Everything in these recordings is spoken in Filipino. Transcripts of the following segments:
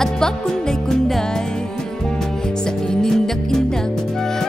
At pakunday-kunday Sa inindak-indak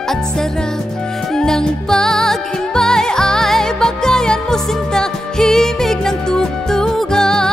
At sarap ng pag-imbay. Ay bagayan mo sinta Himig ng tugtugan.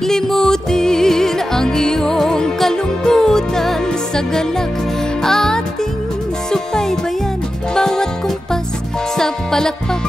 Limutin ang iyong kalungkutan Sa galak ating subaybayan. Bawat kumpas sa palakpak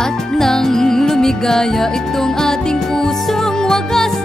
At nang lumigaya itong ating pusong Wagas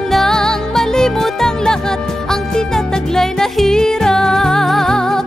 nang malimot ang lahat Ang tinataglay na hirap.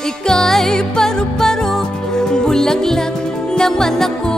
Ika'y paru-paro Bulaklak naman ako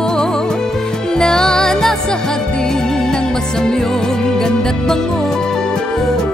Na nasa hardin ng masamyong ganda't bango.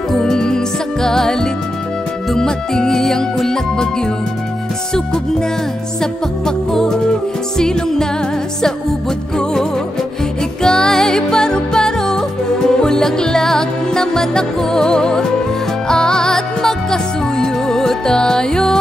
Kung sakalit dumating ang ulat bagyo Sukob na sa pakpak ko Silong na sa ubod ko. Ika'y paru-paro naman ako At magkasuyo tayo.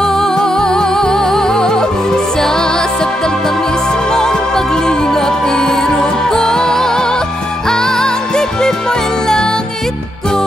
Sa sakdal ka mismong paglingap iro ko Ang dibdib mo'y langit ko.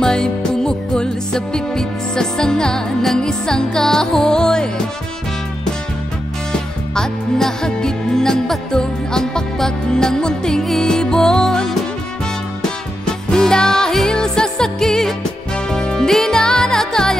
May pumukol sa pipit sa sanga ng isang kahoy. At nahagip ng bato ang pakpak ng munting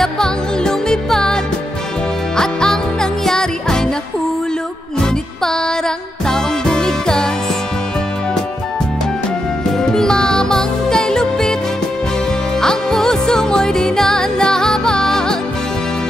nakaya pang lumipad? At ang nangyari ay nahulog, ngunit parang taong bumigas Mamang kay lupit ang puso mo'y di na nahabag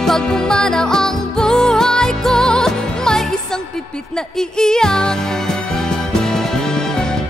Pag pumanaw ang buhay ko May isang pipit na iiyak.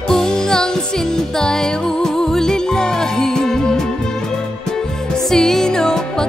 Kung ang sinta'y ulilahin Sino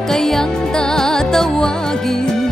kayang tatawagin.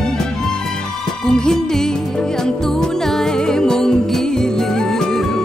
Kung hindi ang tunay mong giliw.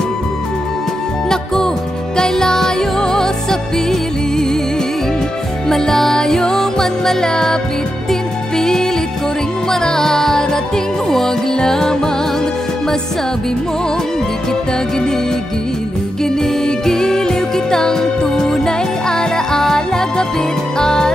Nako, kay layo sa piling. Malayo man malapit din Pilit ko ring mararating. Huwag lamang masabi mong Di kita ginigiliw. Ginigiliw kitang tunay Alaala gabit araw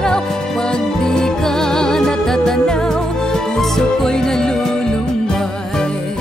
Puso ko'y nalulumay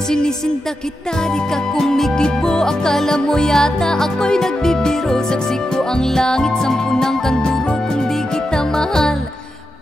Sinisinta kita, di ka kumikibo. Akala mo yata ako'y nagbibiro. Saksi ko ang langit, sampu ng kanduro. Kung di kita mahal,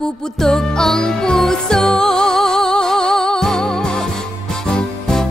puputok ang puso.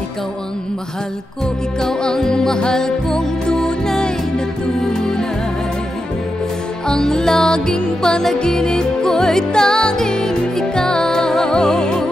Ikaw ang mahal ko, ikaw ang mahal kong tunay na tunay. Ang laging panaginip ko'y tanging ikaw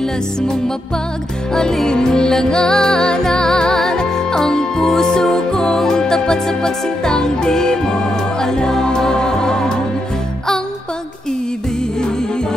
madalas mong mapag-alinlanganan. Ang puso kong tapat sa pagsintang di mo alam. Ang pag-ibig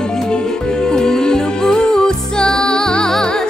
kung lubusan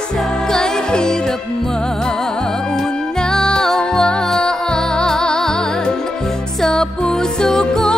Kay hirap maunawaan. Sa puso ko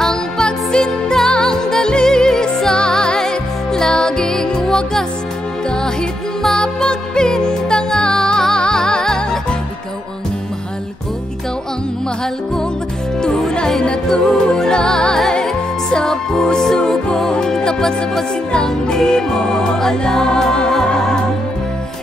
ang pagsintang dalisay Laging wagas kahit mapagpintangan Ikaw ang mahal ko, ikaw ang mahal kong tunay na tunay. Sa puso kong tapat sa pagsintang di mo alam.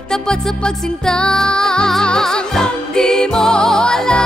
Tapat sa pagsintang di mo alam